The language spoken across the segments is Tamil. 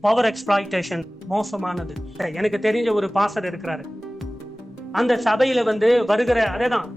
பவர் எக்ஸ்பிளாய்டேஷன் மோசமானது. எனக்கு தெரிஞ்ச ஒரு பாசர் இருக்கிறாரு. அந்த சபையில வந்து வருகிற அதேதான்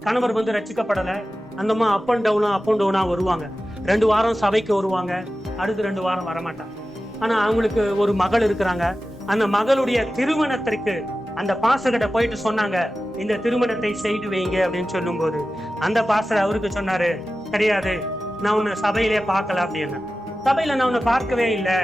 கணவர் வந்து ரச்சிக்கப்படலை அந்தம்மா அப் அண்ட் டவுனா அப் அண்ட் டவுனா வருவாங்க. ரெண்டு வாரம் சபைக்கு வருவாங்க. அடுத்து ரெண்டு வாரம் வரமாட்டாங்க ஆனா அவங்களுக்கு ஒரு மகள் இருக்கிறாங்க. அந்த மகளுடைய திருமணத்திற்கு அந்த பாசகிட்ட போயிட்டு சொன்னாங்க. இந்த திருமணத்தை செய்து வைங்க அப்படின்னு சொல்லும்போது அந்த பாசர் அவருக்கு சொன்னாரு கிடையாது நான் உன்னை சபையிலே பார்க்கல அப்படின்னு. சபையில நான் உன்னை பார்க்கவே இல்லை.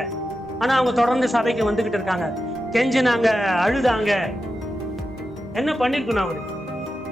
ஆனா அவங்க தொடர்ந்து சபைக்கு வந்துகிட்டு இருக்காங்க. கெஞ்சினாங்க அழுதாங்க. என்ன பண்ணிருக்கணும் அவரு?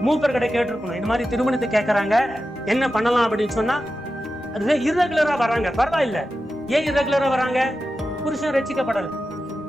மூப்பர் கடை கேட்டிருக்கணும். இந்த மாதிரி திருமணத்தை கேட்கறாங்க என்ன பண்ணலாம் அப்படின்னு சொன்னா இரகுலரா வராங்க. பரவாயில்ல. ஏன் இரகுலரா வராங்க? புருஷன் ரசிக்கப்படல.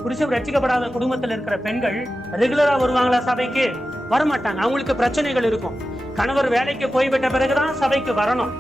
புருஷன் ரசிக்கப்படாத குடும்பத்துல இருக்கிற பெண்கள் ரெகுலரா வருவாங்களா சபைக்கு? வரமாட்டாங்க. அவங்களுக்கு பிரச்சனைகள் இருக்கும். கணவர் வேலைக்கு போய்விட்ட பிறகுதான் சபைக்கு வரணும்.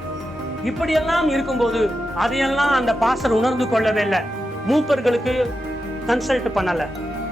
இப்படியெல்லாம் இருக்கும்போது அதையெல்லாம் அந்த பாசர் உணர்ந்து கொள்ளவே இல்லை. மூப்பர்களுக்கு கன்சல்ட் பண்ணல.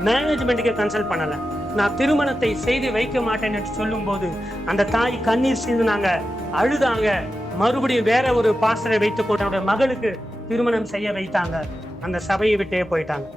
மேனேஜ்மெண்ட்டுக்கு கன்சல்ட் பண்ணல. நான் திருமணத்தை செய்து வைக்க மாட்டேன் என்று சொல்லும்போது அந்த தாய் கண்ணீர் சிந்தினாங்க. அழுதாங்க. மறுபடியும் வேற ஒரு பாஸ்டரை வைத்து கொண்டு அவருடைய மகளுக்கு திருமணம் செய்ய வைத்தாங்க. அந்த சபையை விட்டே போயிட்டாங்க.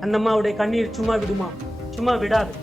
அந்த அம்மாவுடைய கண்ணீர் சும்மா விடுமா? சும்மா விடாது.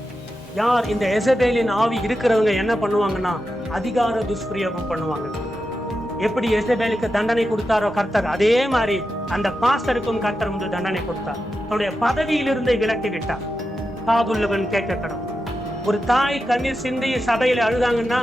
யார் இந்த எசபேலின் ஆவி இருக்கிறவங்க என்ன பண்ணுவாங்கன்னா அதிகார துஷ்பிரயோகம் பண்ணுவாங்க. எப்படி எசபேலுக்கு தண்டனை கொடுத்தாரோ கர்த்தர் அதே மாதிரி அந்த பாஸ்டருக்கும் கர்த்தர் வந்து தண்டனை கொடுத்தார். தன்னுடைய பதவியிலிருந்து விலக்கி விட்டார். காதுள்ளவன் கேட்கப்படும். ஒரு தாய் கண்ணீர் சிந்தி சபையில அழுதாங்கன்னா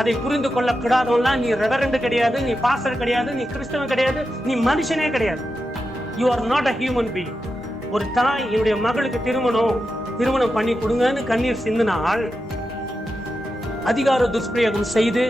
அதை புரிந்து கொள்ள கூடாதவன்லாம் நீ ரெவரண்ட் கிடையாது நீ பாஸ்டர் கிடையாது நீ கிறிஸ்தவன் கிடையாது நீ மனுஷனே கிடையாது. You are not a human being ஒரு தாய் என்னுடைய மகளுக்கு திருமணம் திருமணம் பண்ணி கொடுங்கன்னு கண்ணீர் சிந்தினால் அதிகார துஷ்பிரயோகம் செய்து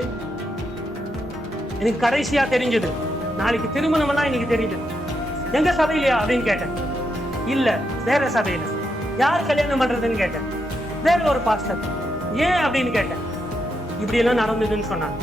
எனக்கு கடைசியா தெரிஞ்சது. நாளைக்கு திருமணம்லாம் இன்னைக்கு தெரிஞ்சது. எங்க சபையிலையா? அப்படின்னு கேட்டேன். இல்ல வேற சபையில. யார் கல்யாணம் பண்றதுன்னு கேட்டேன். வேற ஒரு பாஸ்டர் ஏன் அப்படின்னு கேட்டேன். இப்படி எல்லாம் நடந்ததுன்னு சொன்னாங்க.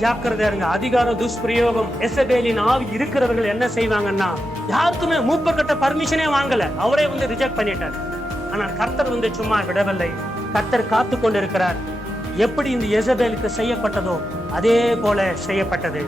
ஜாக்கிரதையா இருங்க. அதிகார துஷ்பிரயோகம் எஸ்எபேலின் ஆவி இருக்கிறவர்கள் என்ன செய்வாங்கன்னா யாருக்குமே மூப்பர்கிட்ட பர்மிஷனே வாங்கல. அவரே வந்து ரிஜெக்ட் பண்ணிட்டார். ஆனால் கர்த்தர் வந்து சும்மா விடவில்லை. கர்த்தர் காத்து கொண்டிருக்கிறார் எப்படி இந்த எசபேலுக்கு செய்யப்பட்டதோ அதே போல செய்யப்பட்டது.